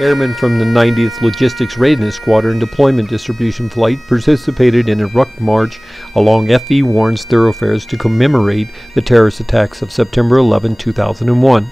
Airmen from the 90th Logistics Readiness Squadron Deployment Distribution Flight participated in a ruck march along F.E. Warren's thoroughfares to commemorate the terrorist attacks of September 11, 2001.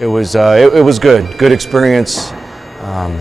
It was, uh, it, it, was good, good experience. Um,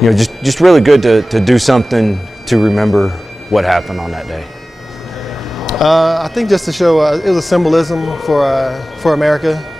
you know, just, just really good to, to do something to remember what happened on that day. Uh, I think just to show uh, it was a symbolism for uh, for America.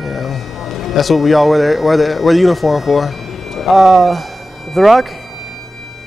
You know, that's what we all wear the, wear the, wear the uniform for. Uh, the ruck,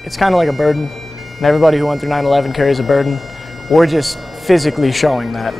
it's kind of like a burden, and everybody who went through 9/11 carries a burden. We're just physically showing that.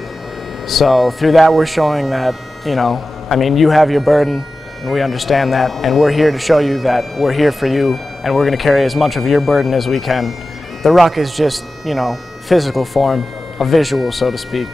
So through that, we're showing that you know, I mean, you have your burden, and we understand that, and we're here to show you that we're here for you, and we're going to carry as much of your burden as we can. The ruck is just you know physical form a visual, so to speak.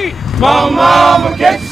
Please! My mama gets